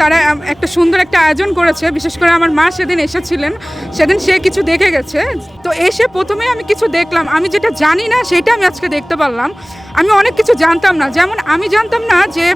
তারা একটা সুন্দর একটা আয়োজন করেছে, বিশেষ করে আমার মা সেদিন এসেছিলেন, সেদিন সে কিছু দেখে গেছে। তো এসে প্রথমে আমি কিছু দেখলাম, আমি যেটা জানি না সেটা আমি আজকে দেখতে পারলাম। আমি অনেক কিছু জানতাম না, যেমন আমি জানতাম না যে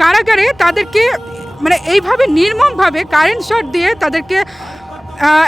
কারাগারে তাদেরকে মানে এইভাবে নির্মমভাবে কারেন্ট শট দিয়ে তাদেরকে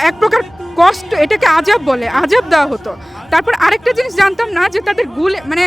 এক প্রকার কষ্ট, এটাকে আজাব বলে, আজাব দেওয়া হতো। তারপর আরেকটা জিনিস জানতাম না যে তাদের গুলে মানে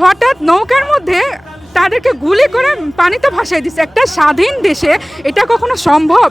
হঠাৎ নৌকার মধ্যে তাদেরকে গুলি করে পানিতে ভাসাই দিচ্ছে একটা স্বাধীন দেশে এটা কখনো সম্ভব?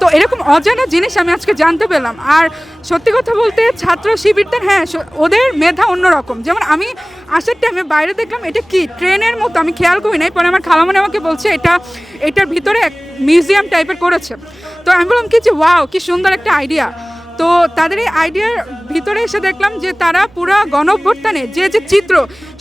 তো এরকম অজানা জিনিস আমি আজকে জানতে পেলাম। আর সত্যি কথা বলতে ছাত্র শিবিরদের হ্যাঁ ওদের মেধা অন্যরকম। যেমন আমি আসার টাইমে বাইরে দেখলাম, এটা কি, ট্রেনের মতো? আমি খেয়াল করি নাই, পরে আমার খালামনে আমাকে বলছে, এটা, এটার ভিতরে এক মিউজিয়াম টাইপের করেছে। তো আমি বললাম, কি যে ওয়াও কি সুন্দর একটা আইডিয়া তো তাদের এই আইডিয়ার ভিতরে এসে দেখলাম যে তারা পুরো গণঅভ্যুত্থানে যে যে চিত্র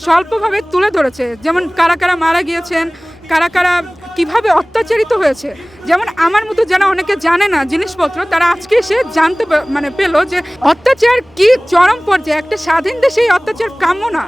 স্বল্পভাবে তুলে ধরেছে, যেমন কারা কারা মারা গিয়েছেন, কারা কারা কীভাবে অত্যাচারিত হয়েছে, যেমন আমার মতো যারা অনেকে জানে না জিনিসপত্র, তারা আজকে এসে জানতে মানে পেল যে অত্যাচার কি চরম পর্যায়ে, একটা স্বাধীন দেশে এই অত্যাচার কাম্য না।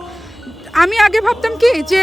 আমি আগে ভাবতাম কি যে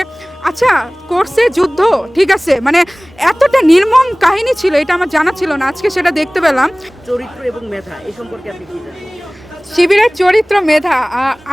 আচ্ছা কোর্সে যুদ্ধ, ঠিক আছে মানে এতটা নির্মম কাহিনী ছিল, এটা আমার জানা ছিল না, আজকে সেটা দেখতে পেলাম। চরিত্র এবং মেধা এই সম্পর্কে আপনি কি জানেন? শিবিরের চরিত্র মেধা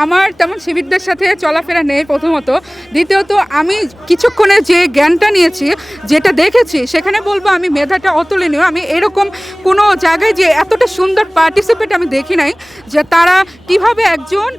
আমার তেমন শিবিরদের সাথে চলাফেরা নেই প্রথমত। দ্বিতীয়ত, আমি কিছুক্ষণে যে জ্ঞানটা নিয়েছি, যেটা দেখেছি, সেখানে বলব আমি মেধাটা অতুলনীয়। আমি এরকম কোনো জায়গায় যে এতটা সুন্দর পার্টিসিপেট আমি দেখি নাই যে তারা কীভাবে একজন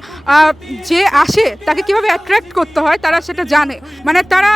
যে আসে, তাকে কীভাবে অ্যাট্রাক্ট করতে হয়, তারা সেটা জানে। মানে তারা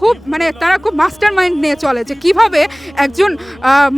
খুব মানে তারা খুব মাস্টার মাইন্ড নিয়ে চলে যে কীভাবে একজন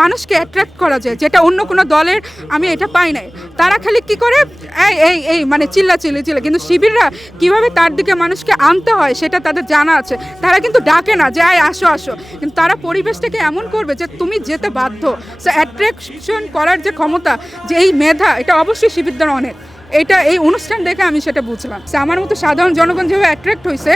মানুষকে অ্যাট্রাক্ট করা যায়, যেটা অন্য কোনো দলের আমি এটা পাই নাই। তারা খালি কি করে এই এই এই মানে চিল্লা চিল্লি, চিল্লা। কিন্তু শিবিররা কীভাবে তার দিকে মানুষকে আনতে হয় সেটা তাদের জানা আছে। তারা কিন্তু ডাকে না যে আয় আসো আসো। কিন্তু তারা পরিবেশটাকে এমন করবে যে, তুমি যেতে বাধ্য। সো অ্যাট্রাকশন করার যে ক্ষমতা, যে এই মেধা, এটা অবশ্যই শিবিরদের অনেক। এটা এই অনুষ্ঠান দেখে আমি সেটা বুঝলাম। আমার মতো সাধারণ জনগণ যেভাবে অ্যাট্রাক্ট হয়েছে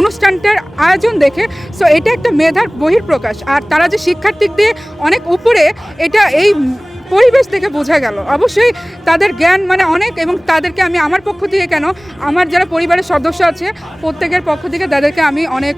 অনুষ্ঠানটার আয়োজন দেখে সো এটা একটা মেধার বহির্প্রকাশ আর তারা যে শিক্ষার্থী দিয়ে অনেক উপরে, এটা এই পরিবেশ থেকে বোঝা গেল। অবশ্যই তাদের জ্ঞান মানে অনেক এবং তাদেরকে আমি আমার পক্ষ থেকে কেন, আমার যারা পরিবারের সদস্য আছে, প্রত্যেকের পক্ষ থেকে তাদেরকে আমি অনেক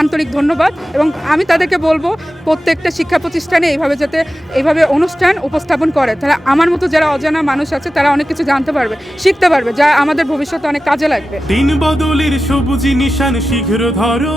আন্তরিক ধন্যবাদ এবং আমি তাদেরকে বলব, প্রত্যেকটা শিক্ষা প্রতিষ্ঠানে এইভাবে যাতে এইভাবে অনুষ্ঠান উপস্থাপন করে। তাহলে আমার মতো যারা অজানা মানুষ আছে, তারা অনেক কিছু জানতে পারবে, শিখতে পারবে, যা আমাদের ভবিষ্যতে অনেক কাজে লাগবে। দিন বদলের সবুজ নিশান শীঘ্র ধরো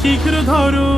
শীঘ্র ধরো।